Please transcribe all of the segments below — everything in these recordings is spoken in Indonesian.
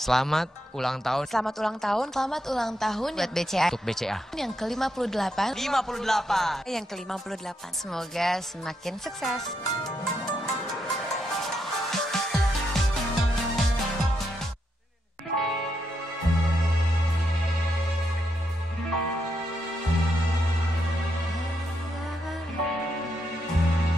Selamat ulang tahun Selamat ulang tahun. Selamat ulang tahun buat BCA untuk BCA. yang ke-58. 58. yang ke-58. Semoga semakin sukses.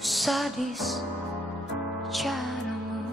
Sadis caramu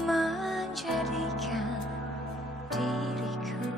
menjadikan diriku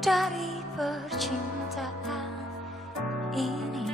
dari percintaan ini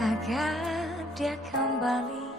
agar dia kembali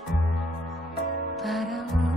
padamu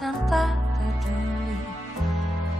tanpa peduli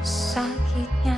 sakitnya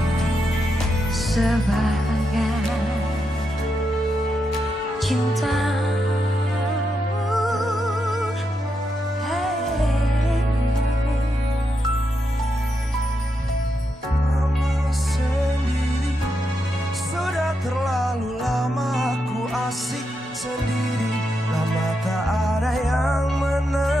sendiri lama tak ada yang menemani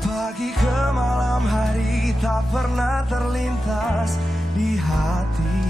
Pagi ke malam hari tak pernah terlintas di hati.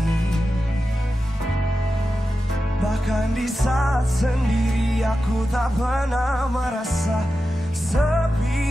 Bahkan di saat sendiri aku tak pernah merasa sepi.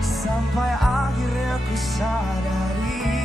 Sampai akhirnya ku sadari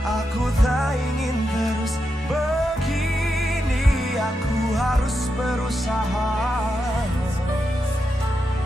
Aku tak ingin terus begini. Aku harus berusaha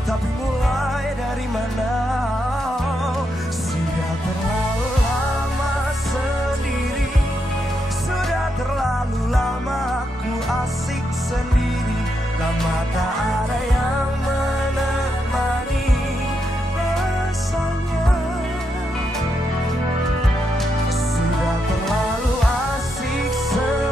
Tapi mulai dari mana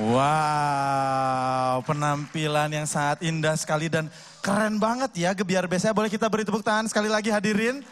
Wow, penampilan yang sangat indah sekali dan keren banget ya Gebiar Besa. Boleh kita beri tepuk tangan sekali lagi hadirin?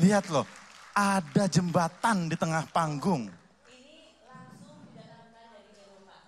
Lihat loh, ada jembatan di tengah panggung.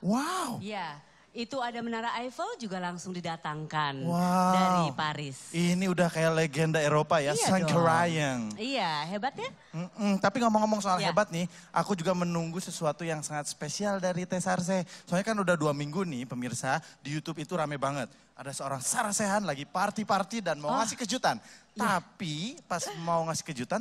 Wow, Iya, itu ada Menara Eiffel juga langsung didatangkan Wow. dari Paris. ini udah kayak legenda Eropa ya, Iya Sangkarayan. Iya, hebat ya? Mm-mm, tapi ngomong-ngomong soal Ya. hebat nih, aku juga menunggu sesuatu yang sangat spesial dari Teh Sarse. Soalnya kan udah dua minggu nih pemirsa, di Youtube itu rame banget. Ada seorang Sarsehan lagi party-party dan mau ngasih kejutan. Tapi pas mau ngasih kejutan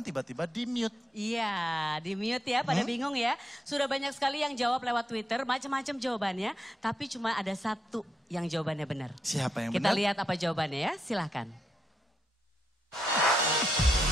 tiba-tiba di mute. Iya, di mute ya, pada bingung ya. Sudah banyak sekali yang jawab lewat Twitter, macam-macam jawabannya. Tapi cuma ada satu yang jawabannya benar. Siapa yang Kita benar? lihat apa jawabannya ya, silahkan.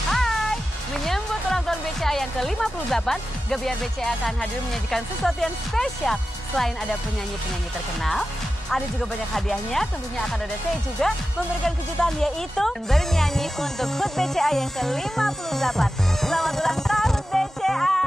Hai, menyambut ulang tahun BCA yang ke-58, Gebiar BCA akan hadir menyajikan sesuatu yang spesial. Selain ada penyanyi-penyanyi terkenal, ada juga banyak hadiahnya. Tentunya akan ada saya juga memberikan kejutan yaitu bernyanyi untuk HUT BCA yang ke-58. Selamat ulang tahun BCA!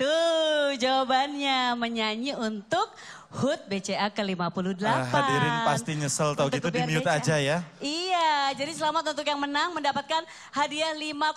Tuh jawabannya menyanyi untuk HUT BCA ke-58. Ah, hadirin pasti nyesel tau gitu, di-mute BCA. aja ya. Iya, jadi selamat untuk yang menang mendapatkan hadiah 5,8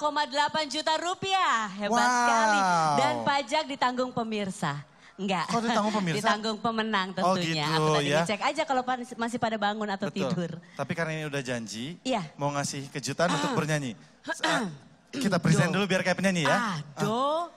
juta rupiah. Hebat Wow. sekali. Dan pajak ditanggung pemirsa. Enggak. Kok ditanggung pemirsa? ditanggung pemenang Oh, tentunya. gitu, Aku tadi ya. ngecek aja kalau masih pada bangun atau tidur. Tapi karena ini udah janji, Iya. mau ngasih kejutan untuk bernyanyi. Ah, Kita present dulu biar kayak penyanyi ya. Do,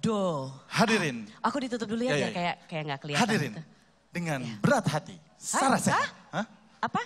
do. Hadirin, Aku ditutup dulu Ya, ya, ya, ya. kayak kayak nggak kelihatan. hadirin. gitu. Dengan berat hati, Sarah sehat. Hah? Apa?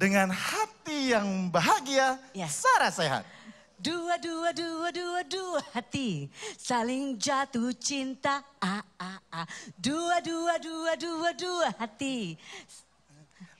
Dengan hati yang bahagia, Ya. Sarah sehat. Dua, dua, dua, dua, dua hati saling jatuh cinta. Ah, ah, ah. Dua, dua, dua, dua, dua hati.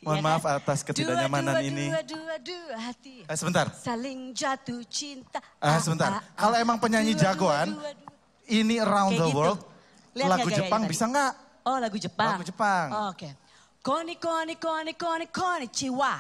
Mohon Iya maaf kan? atas ketidaknyamanan dua, ini. Dua, dua, dua hati. Eh, sebentar, Saling jatuh cinta. Ah, sebentar. Kalau emang penyanyi Dua, dua, jagoan, dua, dua. Ini around Kayak the gitu. world, Lihat lagu gayanya Jepang bisa nggak? Oh lagu Jepang. Lagu Jepang. Oh, Oke. Koni koni koni koni konnichiwa.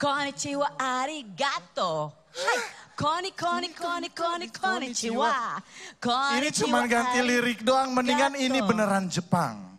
Konnichiwa arigato. Hai. Koni koni koni koni konnichiwa. Ini cuma ganti lirik doang, mendingan ini beneran Jepang.